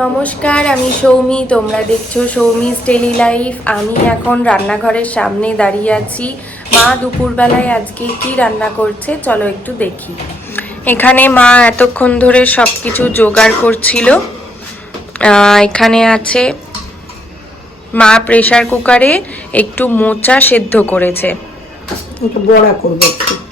নমস্কার আমি সৌমি তোমরা দেখছ সৌমিস ডেলি লাইফ আমি এখন রান্নাঘরের সামনে দাঁড়িয়ে আছি। মা দুপুরবেলায় আজকে কি রান্না করছে? চলো একটু দেখি। এখানে মা এতক্ষণ ধরে সব কিছু জোগাড় করছিল। এখানে আছে মা প্রেসার কুকারে একটু মোচা সেদ্ধ করেছে। বড়া করব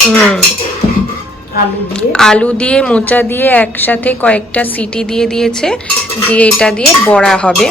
হুম। আলু দিয়ে? মোচা দিয়ে একসাথে কয়েকটা সিটি দিয়ে দিয়েছে দিয়ে এটা দিয়ে বড়া হবে।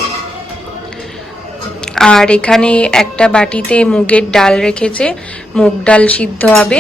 আর এখানে একটা বাটিতে মুগের ডাল রেখেছে মুগ ডাল সিদ্ধ হবে।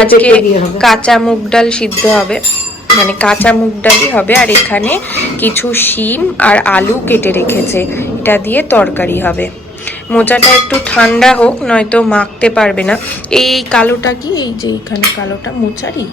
আজকে। কাঁচা মুগ ডাল সিদ্ধ হবে। মানে কাঁচা মুগ ডালই হবে আর এখানে কিছু শিম আর আলু কেটে রেখেছে। এটা দিয়ে তরকারি হবে। মোচাটা একটু ঠান্ডা হোক নয়তো মাখতে পারবে না। এই কালোটা কি? এই যে এখানে কালোটা মোচারি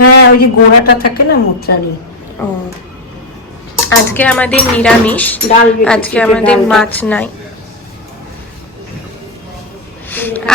হ্যাঁ ওই যে গোড়াটা থাকে না মোচারি ও। আজকে আমাদের নিরামিষ। ডাল আজকে আমাদের মাছ নাই।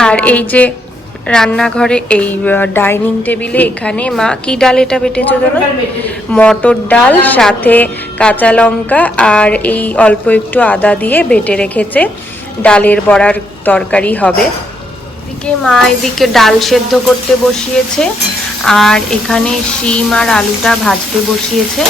আর এই যে রান্নাঘরে এই ডাইনিং টেবিলে এখানে মা কি ডাল এটা বেটেছে ধরো মটর ডাল সাথে কাঁচা লঙ্কা আর এই অল্প একটু আদা দিয়ে বেটে রেখেছে। ডালের বড়ার তরকারি হবে। এদিকে মা এদিকে ডাল সেদ্ধ করতে বসিয়েছে। আর এখানে শিম আর আলুটা ভাজতে বসিয়েছে।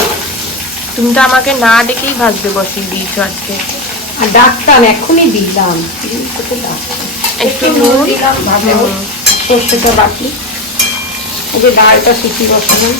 তুমি তো আমাকে না ডেকেই ভাজতে বসিয়ে দিয়েছ আজকে। আর ডাক্তার এখনই দিলাম। একটু নুন দিলাম সর্ষেটা এই যে ডালটা সিটি বসালাম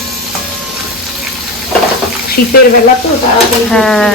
শীতের বেলা তো তাড়াতাড়ি হ্যাঁ।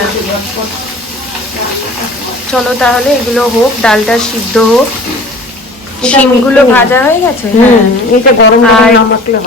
চলো তাহলে এগুলো হোক ডালটা সিদ্ধ হোক। শিমগুলো ভাজা হয়ে গেছে? এটা গরম।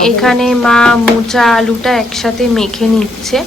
এখানে মা মোচা আলুটা একসাথে মেখে নিচ্ছে।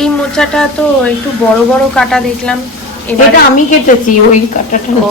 এই মোচাটা তো একটু বড় বড় কাটা দেখলাম। এটা আমি কেটেছি ওই কাটাটা ও।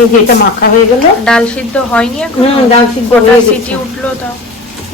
এই যে এটা মাখা হয়ে গেল। ডাল সিদ্ধ হয়নি এখন ডাল সিদ্ধ হয়ে। সিটি উঠল তাও।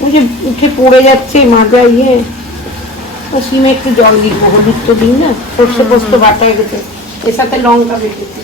ওই যে উঠে পড়ে যাচ্ছে মাজা ইয়ে। ও সিমে একটু জল দিই না হলুদ তো দিই না। সর্ষে পোস্ত বাটা হয়ে গেছে। এর সাথে লঙ্কা বেটেছি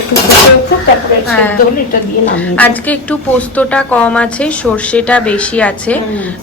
একটু ফুটে উঠুক, তারপরে হ্যাঁ। সেদ্ধ হলে এটা দিয়ে নামিয়ে দিই। আজকে একটু পোস্তটা কম আছে সর্ষেটা বেশি আছে।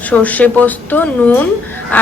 সর্ষে পোস্ত নুন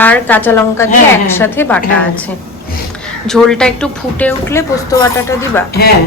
আর কাঁচা লঙ্কা দিয়ে হ্যাঁ, হ্যাঁ। একসাথে বাটা। আছে ঝোলটা একটু ফুটে উঠলে পোস্ত বাটাটা দিবা হ্যাঁ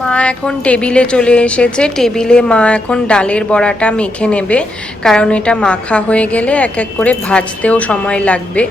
মা এখন টেবিলে চলে এসেছে টেবিলে মা এখন ডালের বড়াটা মেখে নেবে কারণ এটা মাখা হয়ে গেলে এক এক করে ভাজতেও সময় লাগবে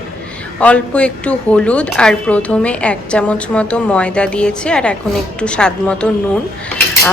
অল্প একটু হলুদ আর প্রথমে এক চামচ মতো ময়দা দিয়েছে আর এখন একটু স্বাদ মতো নুন।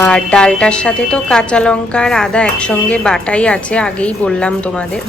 আর ডালটার সাথে তো কাঁচা লঙ্কা আর আদা একসঙ্গে বাটাই আছে আগেই বললাম তোমাদের।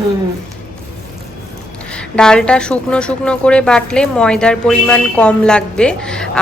ডালটা শুকনো শুকনো করে বাটলে ময়দার পরিমাণ কম লাগবে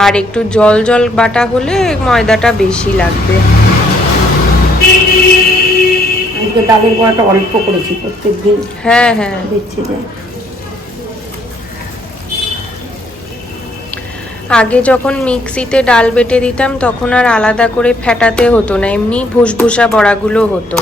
আর একটু জল জল বাটা হলে ময়দাটা বেশি লাগবে। ডালের বড়াটা অল্প করেছি প্রত্যেকদিন। হ্যাঁ হ্যাঁ। দিচ্ছি যে আগে যখন মিক্সিতে ডাল বেটে দিতাম, তখন আর আলাদা করে ফেটাতে হতো না, এমনি ভুসভুসা বড়াগুলো হতো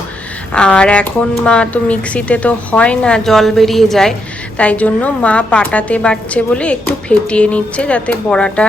আর এখন মা তো মিক্সিতে তো হয় না, জল বেরিয়ে যায়, তাই জন্য মা পাটাতে বাটছে বলে একটু ফেটিয়ে নিচ্ছে যাতে বড়াটা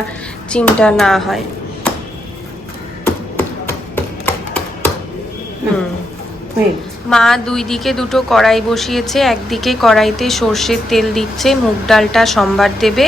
চিমটা না হয় হুম। মা দুই দিকে দুটো কড়াই বসিয়েছে একদিকে কড়াইতে সর্ষের তেল দিচ্ছে মুগ ডালটা সম্বার দেবে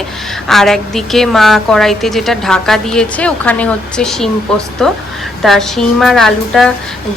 আর একদিকে মা কড়াইতে যেটা ঢাকা দিয়েছে ওখানে হচ্ছে শিম পোস্ত। তা শিম আর আলুটা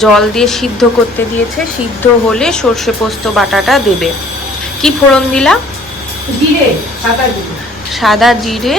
জল দিয়ে সিদ্ধ করতে দিয়েছে সিদ্ধ হলে সর্ষে পোস্ত বাটাটা দেবে। কি ফোড়ন দিলা? জিরে সাদা জিরে।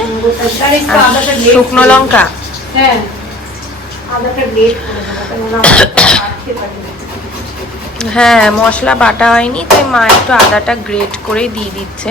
শুকনো লঙ্কা? হ্যাঁ আদাটা গ্রেট করে দেবো কেননা আদাটা বাড়তে পারে। হ্যাঁ মশলা বাটা হয়নি তাই মা একটু আদাটা গ্রেট করে দিয়ে দিচ্ছে।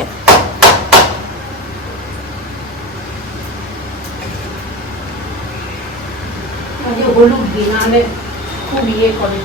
হলুদ দিই নাহলে খুব ইয়ে করে।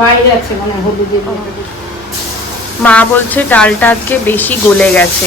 বাইরে আছে মানে হলুদের মা বলছে ডালটা আজকে বেশি গলে গেছে।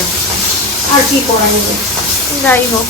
আর কি করা যাবে? যাই হোক।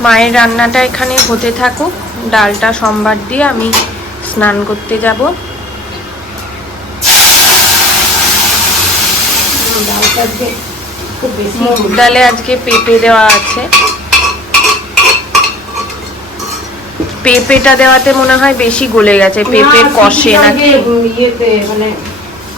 মায়ের রান্নাটা এখানে হতে থাকুক। ডালটা সোমবার দিয়ে আমি স্নান করতে যাব। মুগ ডালে আজকে পেঁপে দেওয়া আছে। পেঁপেটা দেওয়াতে মনে হয় বেশি গলে গেছে পেঁপের কষে নাকি? মানে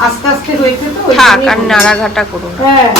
আস্তে আস্তে হয়েছে তো থাক আর নাড়াঘাটা করুন হ্যাঁ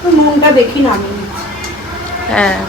তো নুনটা দেখি না আমি হ্যাঁ।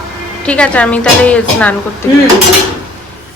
ঠিক আছে আমি তাহলে স্নান করতে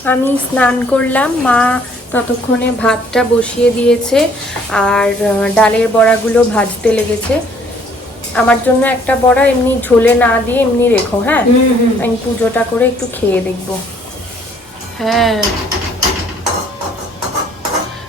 আমি স্নান করলাম মা ততক্ষণে ভাতটা বসিয়ে দিয়েছে আর ডালের বড়াগুলো ভাজতে লেগেছে। আমার জন্য একটা বড়া এমনি ঝোলে না দিয়ে এমনি রেখো হ্যাঁ। আমি পুজোটা করে একটু খেয়ে দেখব। হ্যাঁ।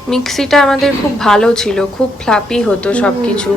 মিক্সিটা আমাদের খুব ভালো ছিল খুব ফ্লাপি হতো সবকিছু।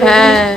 হ্যাঁ।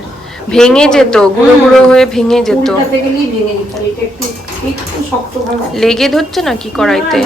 ভেঙে যেত গুঁড়ো গুঁড়ো হয়ে ভেঙে যেত। লেগে ধরছে নাকি কড়াইতে?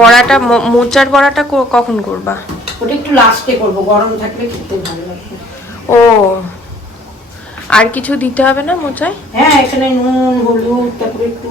বড়াটা মোচার বড়াটা কখন করবা? ওটা একটু লাস্টে করব গরম থাকলে খেতে ভালো লাগবে। ও আর কিছু দিতে হবে না মোচায়? হ্যাঁ এখানে নুন হলুদ তারপরে একটু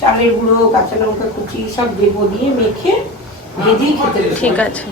চালের গুঁড়ো কাঁচা লঙ্কা কুচি সব দেবো দিয়ে মেখে ভেজেই খেতে ঠিক আছে।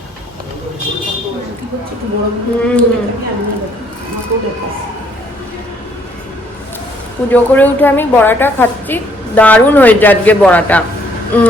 পুজো করে উঠে আমি বড়াটা খাচ্ছি। দারুণ হয়েছে আজকে বড়াটা।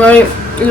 ওই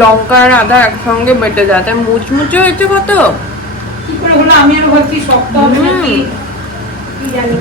লঙ্কা আর আদা একসঙ্গে বেটে যাতে মুচমুচে হয়েছে কত? কি করে হলো? আমি আরও ভাবছি শক্ত হবে নাকি কি? জানি।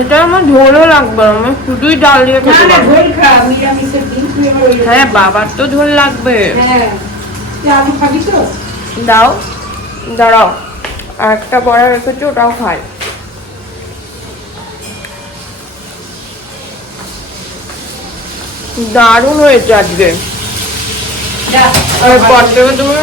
এটা আমার ঝোলও লাগবে আমি শুধুই ডাল দিয়ে খেতে পারব। ঝোল খা তুই হ্যাঁ বাবার তো ঝোল লাগবে। হ্যাঁ। তুই আলু খাবি তো? দাও দাঁড়াও। আর একটা বড়া রেখেছি ওটাও খাই। দারুণ হয়েছে আজকে। যা, আর পরে তুমি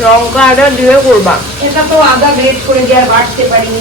লঙ্কা আদা দিয়ে করবা। এটা তো আদা গ্রেট করে দিয়ে আর বাটতে পারিনি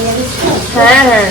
হ্যাঁ হ্যাঁ।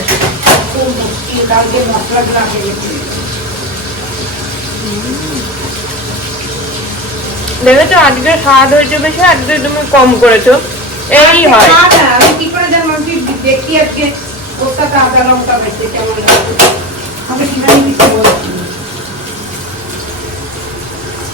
খুব মুশকিল কালকে রেখে দেখেছ আজকে স্বাদ হয়েছে বেশি আজকে তুমি কম করেছ? এই হয়। আমি কি করে দেখি আজকে কোথাটা আদা লঙ্কা বেশি কেমন আমি কীভাবে কিছু বলছি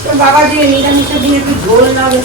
তো বাবা যে নিরামিষের দিনে একটু ঝোল না হলে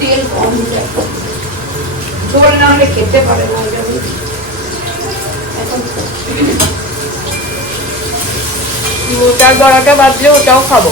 তেল কম দিলে ঝোল না হলে খেতে পারে না ওই জন্য। এখন মোটার বড়াটা বাদলে ওটাও খাব।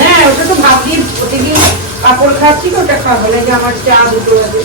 হ্যাঁ ওটা তো ভাব দিয়ে প্রতিদিন কাপড় খাচ্ছি তো ওটা খাব না যে আমার চা দুটো আছে।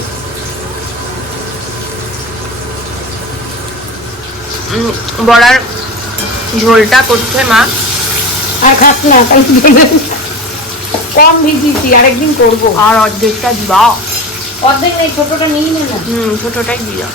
বড়ার ঝোলটা করছে মা। আর খাস না তাই কম ভিজিয়েছি আরেকদিন করব। আর অর্ধেকটা দিবা। অর্ধেক নেই ছোটটা নিই না হুম ছোটটাই দিও?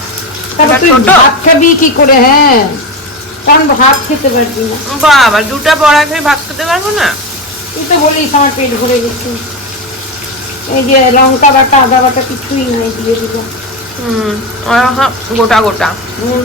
ভাত খাবি কি করে হ্যাঁ? কারণ ভাত খেতে পারবি না। বাবা দুটা বড়া খেয়ে ভাত খেতে পারব না? তুই তো বলিস আমার পেট ভরে গেছে। এই যে লঙ্কা বাটা আদা বাটা কিছুই নেই দিয়ে দিব হুম গোটা গোটা। হুম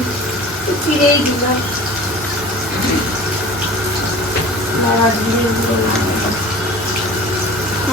চিড়েই দিলাম।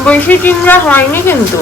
বেশি চিংড়া হয়নি কিন্তু।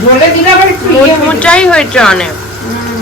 ঝোলে দিলে আবার একটু ইয়ে হয়ে হয়েছে অনেক। হুম।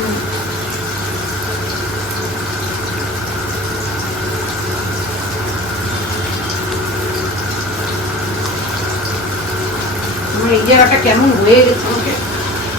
আমার এই জায়গাটা কেমন হয়ে গেছে আমাকে?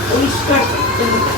পরিষ্কার করতে হবে।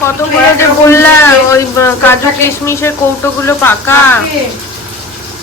কতগুলো যে বললাম ওই কাজু কিশমিশের কৌটোগুলো পাকা।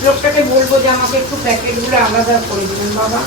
লোকটাকে বলব যে আমাকে একটু প্যাকেটগুলো আলাদা করে দিবেন বাবা।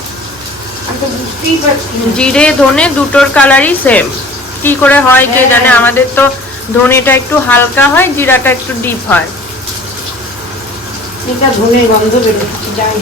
আমি তো বুঝতেই পারছি জিরে ধনে দুটোর কালারই সেম কি করে হয় কে হ্যাঁ। জানে? আমাদের তো ধনেটা একটু হালকা হয় জিরাটা একটু ডিপ হয়। এটা ধনে গন্ধ বেরোচ্ছে যাই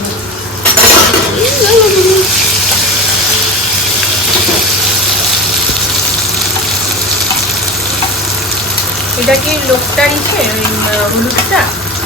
এটা কি ওই আহ, হলুদটা?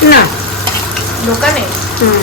না। দোকানে? হুম।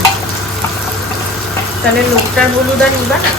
তাহলে লোকটার হলুদ আর নিবা না?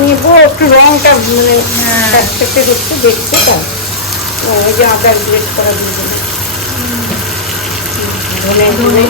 নেব একটু রংটা মানে হ্যাঁ। প্যাকেটে দেখতে ও, ওই যে আদা গ্রেট করা দিয়ে দেবে ধনে ধনে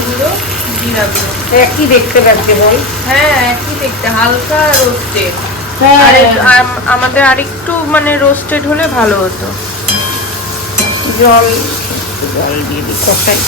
একই দেখতে লাগছে বল হ্যাঁ একই দেখতে হালকা রোস্টেড হ্যাঁ। আম- আমাদের আরেকটু মানে রোস্টেড হলে ভালো হতো। জল জল দিয়ে দিই কষাই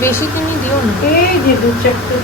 বেশি চিনি দিও না। এই যে দু চারটে।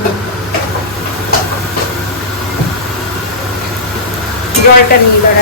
জলটা নিয়ে এবার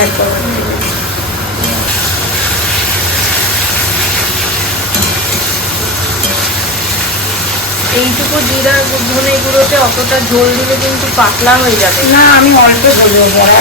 এইটুকু জিরা ধনে গুঁড়োতে অতটা ঝোল দিলে কিন্তু পাতলা হয়ে যাবে। না আমি অল্প বলব বড়া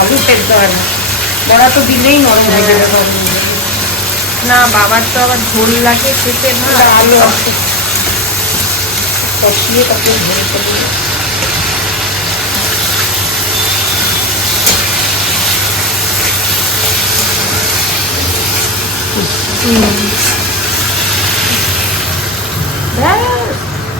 আলু সেদ্ধ হয় না। বড়া তো দিলেই নরম হয়ে যাবে। না বাবার তো আবার ঝোল লাগে খেতে না আলু কষিয়ে তারপরে ভরে করে।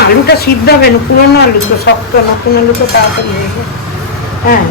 আলুটা সিদ্ধ হবে না পুরোনো আলু তো শক্ত নতুন আলু তো তাড়াতাড়ি হয়ে হ্যাঁ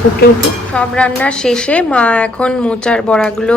ফুটে সব রান্না শেষে মা এখন মোচার বড়াগুলো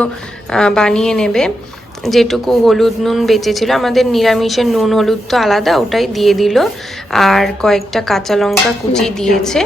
বানিয়ে নেবে। যেটুকু হলুদ নুন বেঁচেছিল আমাদের নিরামিষের নুন হলুদ তো আলাদা ওটাই দিয়ে দিল। আর কয়েকটা কাঁচা লঙ্কা কুচি দিয়েছে।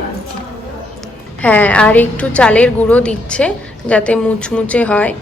হ্যাঁ আর একটু চালের গুঁড়ো দিচ্ছে যাতে মুচমুচে হয়।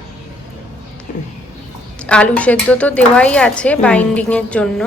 আলু সেদ্ধ তো দেওয়াই আছে বাইন্ডিং এর জন্য।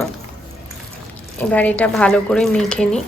এবার এটা ভালো করে মেখে নিই।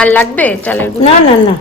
আর লাগবে চালের গুঁড়ো? না না না।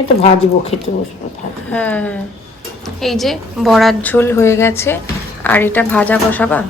এটা ভাজবো খেতে বসবো হ্যাঁ হ্যাঁ। এই যে বড়ার ঝোল হয়ে গেছে আর এটা ভাজা বসাবা?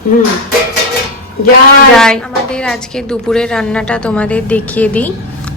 যাই। আমাদের আজকে দুপুরের রান্নাটা তোমাদের দেখিয়ে দিই।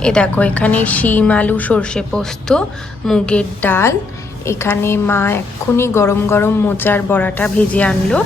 এ দেখো, এখানে শিম, আলু, সর্ষে পোস্ত, মুগের ডাল। এখানে মা এক্ষুনি গরম গরম মোচার বড়াটা ভেজে আনলো,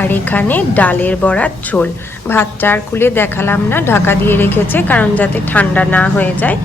আর এখানে ডালের বড়ার ঝোল। ভাতটা আর খুলে দেখালাম না, ঢাকা দিয়ে রেখেছে, কারণ যাতে ঠান্ডা না হয়ে যায়।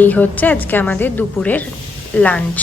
এই হচ্ছে আজকে আমাদের দুপুরের লাঞ্চ।